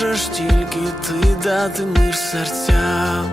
можеш тільки ти дати мир серцям.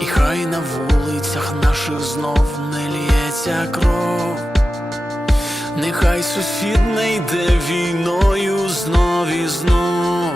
І хай на вулицях наших знов не лється кров. Нехай сусід не йде війною знов і знов.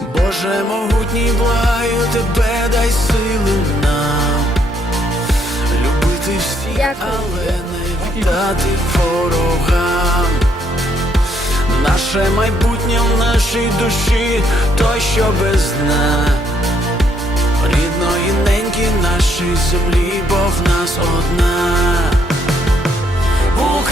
Боже могутній, благаю тебе, дай сили нам любити всіх, але не віддати ворогам. Наше майбутнє нашій душі, той, що без дна Рідної неньки нашій землі, бо в нас одна.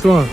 Що?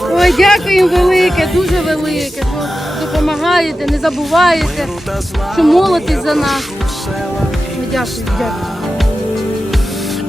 Ой, дякую велике, дуже велике, що допомагаєте, не забуваєте, що молитесь за нас. і Дякую, дякую.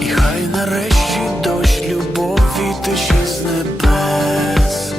І хай нарешті дощ любові тече з небес,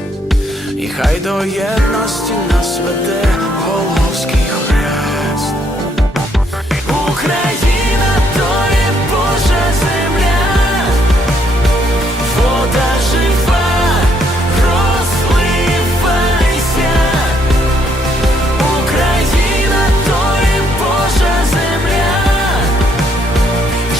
і хай до єдності нас веде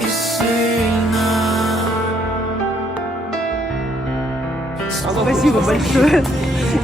і сильна. Спасибо большое.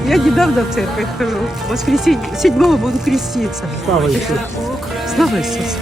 Я недавно в церковь хожу. В воскресенье, седьмого буду креститься. Слава Ісусу! Слава Иисусу!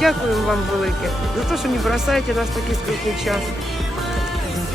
Дякую вам велике за те, що не бросаєте нас в такий скрутний час.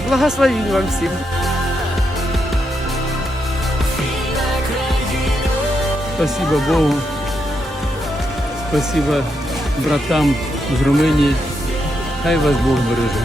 Благословень вам всім. Спасибо Богу. Спасибо братам з Румунії. Хай вас Бог береже.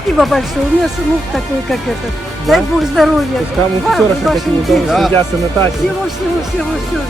Спасибо большое. У меня сынок такой, как этот. Дай Бог здоровья. Там у Вам, вчора вашим такий детям. суддя Санатасі. Всего, всего, всего, всего.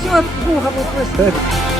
Все от Бога мы просим.